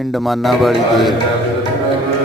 ਪਿੰਡ ਮਾਨਾਵਾਲੀ ਦੇ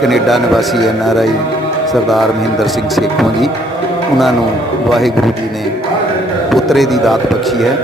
ਕੈਨੇਡਾ ਨਿਵਾਸੀ N R I Sardar Mahinder Singh Sekhon ji. ਉਹਨਾਂ ਨੂੰ ਵਾਹਿਗੁਰੂ ਜੀ ਨੇ ਪੁੱਤਰੇ ਦੀ ਦਾਤ ਬਖਸ਼ੀ ਹੈ।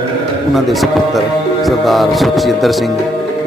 ਉਹਨਾਂ ਦੇ ਸੁਪੁੱਤਰ ਸਰਦਾਰ ਸੁਖਜਿੰਦਰ ਸਿੰਘ,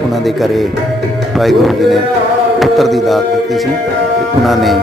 ਉਹਨਾਂ ਦੇ ਘਰੇ ਵਾਹਿਗੁਰੂ ਜੀ ਨੇ ਪੁੱਤਰ ਦੀ ਦਾਤ ਦਿੱਤੀ ਸੀ ਤੇ ਉਹਨਾਂ ਨੇ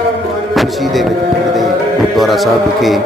ਖੁਸ਼ੀ ਦੇ ਵਿੱਚ ਪਿੰਡ ਦੇ ਗੁਰਦੁਆਰਾ ਸਾਹਿਬ ਵਿਖੇ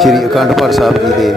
ਸ੍ਰੀ ਅਖੰਡ ਪਾਠ ਸਾਹਿਬ ਜੀ ਦੇ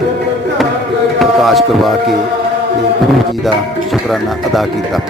ਪ੍ਰਕਾਸ਼ ਕਰਵਾ ਕੇ ਗੁਰੂ ਜੀ ਦਾ ਸ਼ੁਕਰਾਨਾ ਅਦਾ ਕੀਤਾ।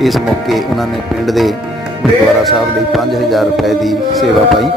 ਇਸ ਮੌਕੇ ਉਹਨਾਂ ਨੇ ਪਿੰਡ ਦੇ ਗੁਰਦੁਆਰਾ ਸਾਹਿਬ ਲਈ 5000 ਰੁਪਏ ਦੀ ਸੇਵਾ ਪਾਈ।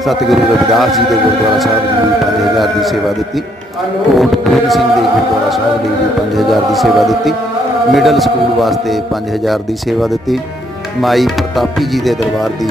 ਸਤਿਗੁਰੂ ਰਵਿਦਾਸ ਜੀ ਦੇ ਗੁਰਦੁਆਰਾ ਸਾਹਿਬ ਲਈ ਵੀ 5000 ਦੀ ਸੇਵਾ ਦਿੱਤੀ। ਕੋਟ ਪੂਰਨ ਸਿੰਘ ਦੇ ਗੁਰਦੁਆਰਾ ਸਾਹਿਬ ਲਈ ਵੀ 5000 ਦੀ ਸੇਵਾ ਦਿੱਤੀ। ਮਿਡਲ ਸਕੂਲ ਵਾਸਤੇ 5000 ਦੀ ਸੇਵਾ ਦਿੱਤੀ। ਮਾਈ ਪ੍ਰਤਾਪੀ ਜੀ ਦੇ ਦਰਬਾਰ ਦੀ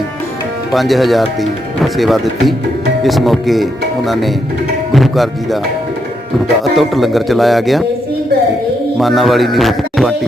5000 ਦੀ ਸੇਵਾ ਦਿੱਤੀ। ਇਸ ਮੌਕੇ ਉਹਨਾਂ ਨੇ ਗੁਰੂ ਘਰ ਜੀ ਦਾ ਗੁਰੂ ਦਾ ਅਤੁੱਟ ਲੰਗਰ ਚਲਾਇਆ ਗਿਆ। ਮਾਨਾਵਾਲੀ ਨਿਊਜ਼ 24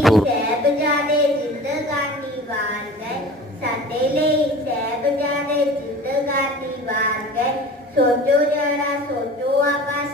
ਸੋਚੋ ਜਰਾ ਸੋਚੋ ਆਪਾਂ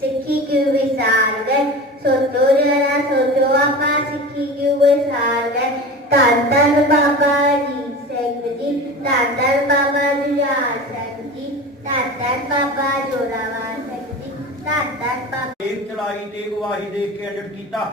ਸਿੱਖੀ ਕਿਉਂ ਵਿਸਾਰ ਗਏ? ਸੋਚੋ ਜਰਾ ਸੋਚੋ ਆਪਾਂ ਸਿੱਖੀ ਕਿਉਂ ਵਿਸਾਰ ਗਏ? ਧੰਨ ਧੰਨ ਬਾਬਾ ਜੀ ਸਿੰਘ ਜੀ ਧੰਨ ਧੰਨ ਬਾਬਾ ਜੁਝਾਰ ਸਿੰਘ ਜੀ ਧੰਨ ਧੰਨ ਬਾਬਾ ਜੋਰਾਵਰ ਸਿੰਘ ਜੀ ਧੰਨ ਧੰਨ ਬਾਬਾ ਦੇਖ ਚਲਾਈ ਤੇ ਗਵਾਹੀ ਦੇ ਕੇ ਅੰਡਰ ਕੀਤਾ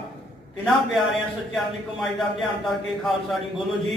ਤਿਨਾ ਪਿਆਰਿਆਂ ਸੱਚਿਆਂ ਦੀ ਕਮਾਈ ਦਾ ਧਿਆਨ ਕਰਕੇ ਖਾਲਸਾ ਜੀ ਬੋਲੋ ਜੀ।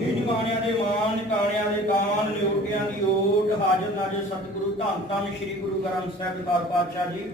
ਇਹ ਨਿਮਾਣਿਆਂ ਦੇ ਮਾਨ ਨਿਤਾਣਿਆਂ ਦੇ ਤਾਨ ਨਿਉਟਿਆਂ ਦੀ ਓਟ, ਹਾਜ਼ਰ ਨਾਜ਼ਰ ਸਤਿਗੁਰੂ, ਧੰਨ ਧੰਨ ਸ੍ਰੀ ਗੁਰੂ ਗ੍ਰੰਥ ਸਾਹਿਬ ਕਾਰ ਪਾਤਸ਼ਾਹ ਜੀ।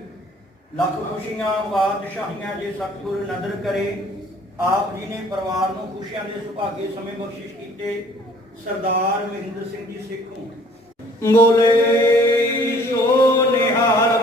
ਲੱਖ ਖੁਸ਼ੀਆਂ, ਬਾਦਸ਼ਾਹੀਆਂ ਜੇ ਸਤਿਗੁਰੂ ਨਦਰ ਕਰੇ, ਆਪ ਜੀ ਨੇ ਪਰਿਵਾਰ ਨੂੰ ਖੁਸ਼ੀਆਂ ਦੇ ਸੁਭਾਗੇ ਸਮੇਂ ਬਖਸ਼ਿਸ਼ ਕੀਤੇ। ਸਰਦਾਰ ਮਹਿੰਦਰ ਸਿੰਘ ਜੀ ਸਿੱਖੂ। ਬੋਲੇ ਸੋ ਨਿਹਾਲ,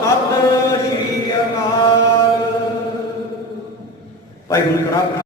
ਸਤਿ ਸ਼੍ਰੀ ਅਕਾਲ। ਭਾਈ ਹੁਣ ਖੜਾ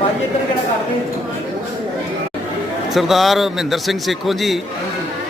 ਭਾਈ ਇੱਧਰ ਕਿਹੜਾ ਕਰਦੇ ਸਰਦਾਰ ਮਹਿੰਦਰ ਸਿੰਘ ਸੇਖੋਂ ਜੀ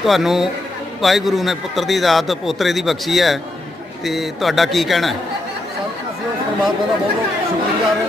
ਤੁਹਾਨੂੰ ਵਾਹਿਗੁਰੂ ਨੇ ਪੁੱਤਰ ਦੀ ਦਾਤ ਪੋਤਰੇ ਦੀ ਬਖਸ਼ੀ ਹੈ ਤੇ ਤੁਹਾਡਾ ਕੀ ਕਹਿਣਾ ਹੈ? ਅਸੀਂ ਉਸ ਪਰਮਾਤਮਾ ਦਾ ਬਹੁਤ ਬਹੁਤ ਸ਼ੁਕਰਗੁਜ਼ਾਰ ਹਾਂ।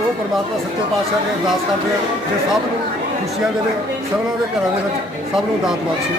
ਉਹ ਪਰਮਾਤਮਾ ਸੱਚੇ ਪਾਤਸ਼ਾਹ ਨੇ ਅਰਦਾਸ ਕਰਦੇ ਹਾਂ ਜੇ ਸਭ ਨੂੰ ਖੁਸ਼ੀਆਂ ਦੇਵੇ ਸਭਨਾਂ ਦੇ ਘਰਾਂ ਦੇ ਵਿੱਚ ਸਭ ਨੂੰ ਦਾਤ ਬਖਸ਼ੇ।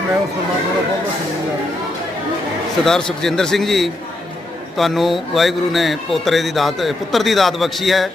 ਮੈਂ ਉਸ ਪਰਮਾਤਮਾ ਦਾ ਬਹੁਤ ਬਹੁਤ ਸ਼ੁਕਰਗੁਜ਼ਾਰ ਹਾਂ ਸਰਦਾਰ ਸੁਖਜਿੰਦਰ ਸਿੰਘ ਜੀ ਤੁਹਾਨੂੰ ਵਾਹਿਗੁਰੂ ਨੇ ਪੋਤਰੇ ਦੀ ਦਾਤ ਪੁੱਤਰ ਦੀ ਦਾਤ ਬਖਸ਼ੀ ਹੈ